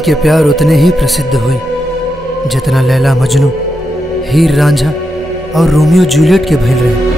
प्यार उतने ही प्रसिद्ध हुए, जितना लैला मजनू, हीर रांझा और रोमियो जूलियट के भइल रहे।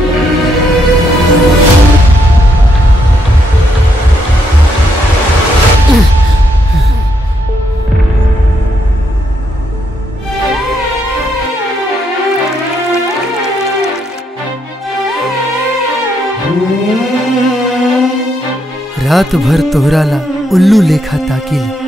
रात भर तोहराला उल्लू लेखा ताकीले।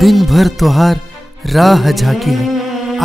दिन भर तोहार राह झाकीले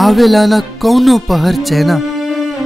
आवेला ना कौनो पहर चैना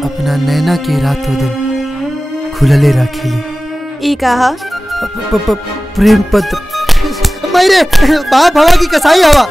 अपना नैना के रातों दिन खुलले राखीले ई कहा? प- प- प- प्रेम पत्र मेरे बाप हवा की कसाई हवा।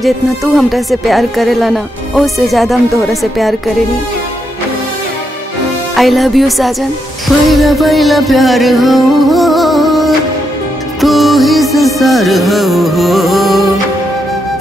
जितना तू हमरा से प्यार करेला ना उससे ज़्यादा हम तोहरा से प्यार करेनी आई लव यू साजन। पहला पहला प्यार हो, तू ही संसार हो।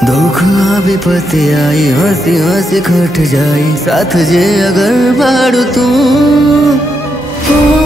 दुख आवे पते आई, हँसी हँसी खट जाई। साथ जे अगर बाड़ू तू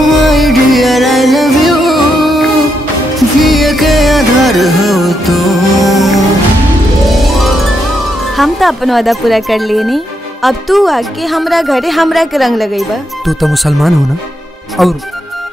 my dear I love you जिए के आधार हो तू। हम तो अपन वादा पूरा कर लेनी अब तू आके हमरा घरे हमरा के रंग लगेबा तू तो मुसलमान हो ना? और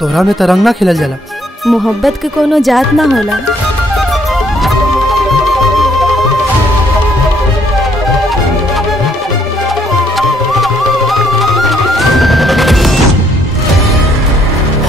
तोहरा में तो रंग ना खिलल जाला। मोहब्बत के कोनो जात ना होला।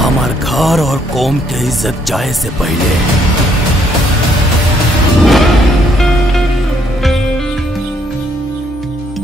हमार घर और कौम के इज़्ज़त जाए से पहले।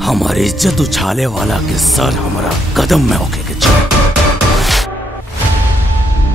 हमारी इज़्ज़त उछाले वाला के सर हमारा कदम में होके के चाहिए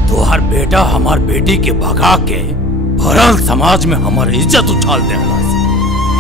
तो हर बेटा हमार बेटी के भगा के भरल समाज में हमारी इज़्ज़त उछाल दे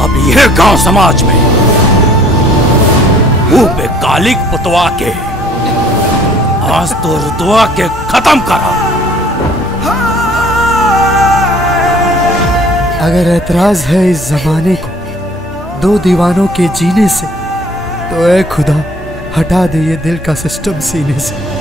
अब यह गाँव समाज में मुँह पे कालिक पुतवा के आज तो रुतवा के खत्म करा। अगर ऐतराज है इस जमाने को, दो दीवानों के जीने से तो ए खुदा हटा दे ये दिल का सिस्टम सीने से।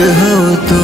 हो तू